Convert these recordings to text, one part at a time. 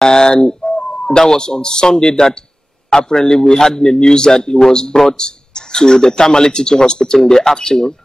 and that was on Sunday that apparently we had the news that he was brought to the Tamale Teaching Hospital in the afternoon.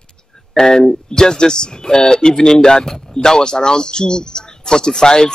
And just this uh, evening, that that was around 2:45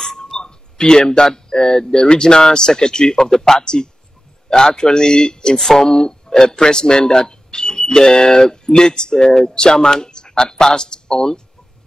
p.m. that uh, the regional secretary of the party actually informed uh, pressmen that the late uh, chairman had passed on.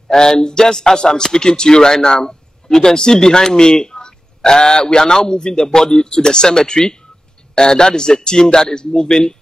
And just as I'm speaking to you right now, you can see behind me, uh, we are now moving the body to the cemetery. Uh, that is the team that is moving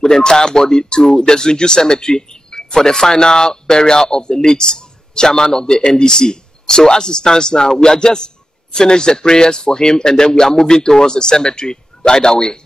with the entire body to the Zunju cemetery for the final burial of the late chairman of the NDC. So as it stands now, we are just finished the prayers for him and then we are moving towards the cemetery right away.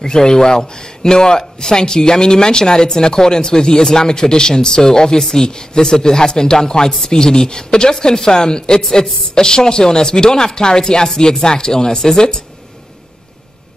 Very well. Noah, thank you. I mean, you mentioned that it's in accordance with the Islamic tradition, so obviously this has been done quite speedily. But just confirm, it's, it's a short illness. We don't have clarity as to the exact illness, is it?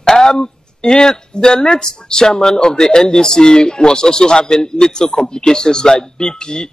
Um, he, the late chairman of the NDC was also having little complications like BP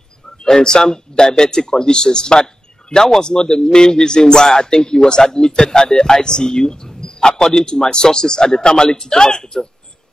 and some diabetic conditions, but that was not the main reason why I think he was admitted at the ICU according to my sources at the Tamale Teaching Hospital.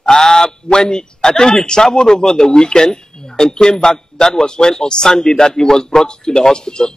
Uh, when he, I think he traveled over the weekend and came back, that was when on Sunday that he was brought to the hospital.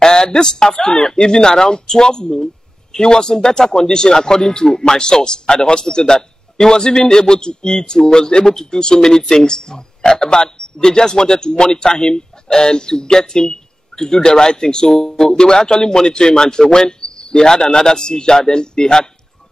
Uh, this afternoon, even around 12 noon, he was in better condition according to my source at the hospital that he was even able to eat, he was able to do so many things, uh, but they just wanted to monitor him and to get him to do the right thing. So they were actually monitoring him until when they had another seizure, then they had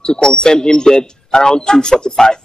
to confirm him dead around 2.45.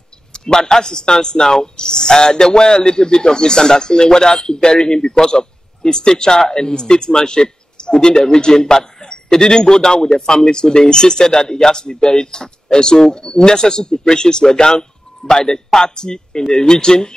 But as it stands now, uh, there were a little bit of misunderstanding whether to bury him because of his stature and his hmm. statesmanship within the region. But it didn't go down with the family, so they insisted that he has to be buried. And so necessary preparations were done by the party in the region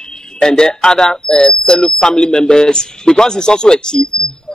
and the other uh, fellow family members. Because he's also a chief,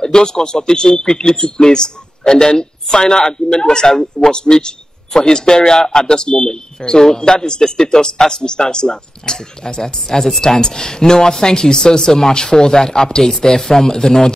those consultations quickly took place, and then final agreement was, uh, was reached for his burial at this moment. Very so well. that is the status as we stand now. As it, as, as, as it stands. Noah, thank you so, so much for that update there from the North.